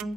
There's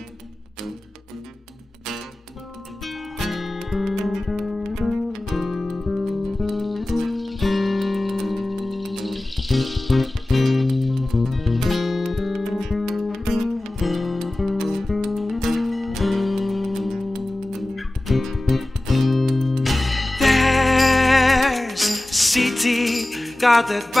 city guarded by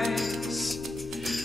eyes.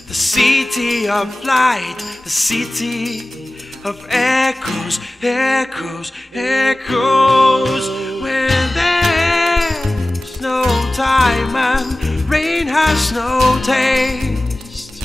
The city of light, the city of echoes, echoes, echoes. Where there's no time and rain has no taste.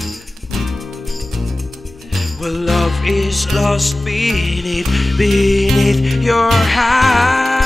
Where love is lost beneath, beneath your heart,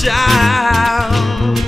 sound.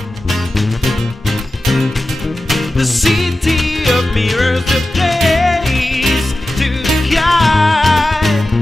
The city of mirrors, the place to guide.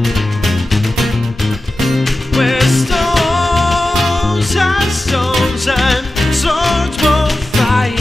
Where stones and stones and swords won't fly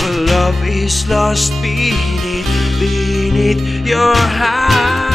Where love is lost beneath, beneath your heart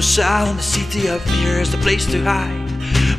no the city of mirrors, the place to hide.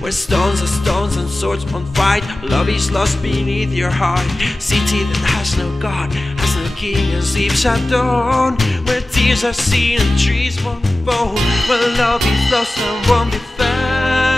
Where stones are stones and swords won't fight. Love is lost beneath your heart. City that has no God, has no king and sleeps at dawn. Where tears are seen and trees won't fall. Where love is lost and won't be found.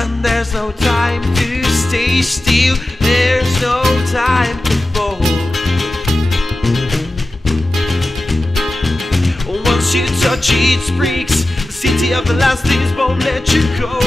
And there's no time to stay still. There's no time It, breaks. The city of the last things won't let you go.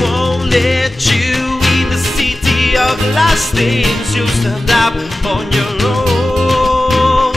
Won't let you in the city of the last things. You stand up on your own.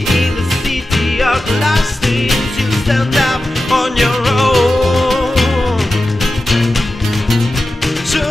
In the city of the last things, you stand up on your own. So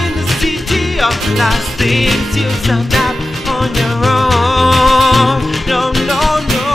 in the city of the last things, you stand up on your own. No, no, no.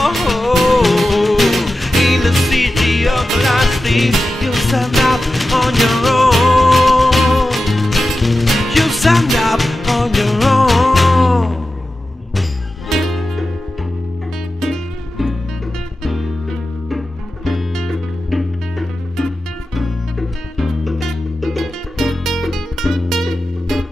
In the city of the last things,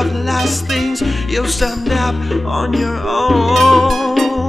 of the last things, you'll stand up on your own.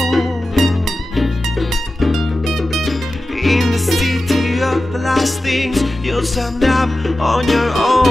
In the city of the last things, you'll stand up on your own.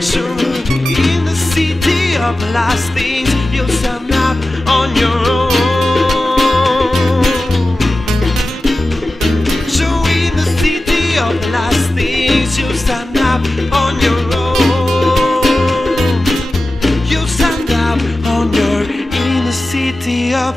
So, in the city of the last things, you'll stand up on your own.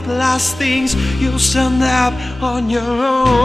The last things, you stand up on your own.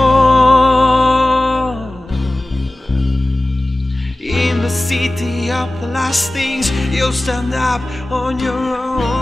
In the city of the last things, you stand up on your own.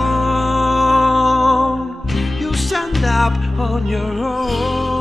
You stand up on your own.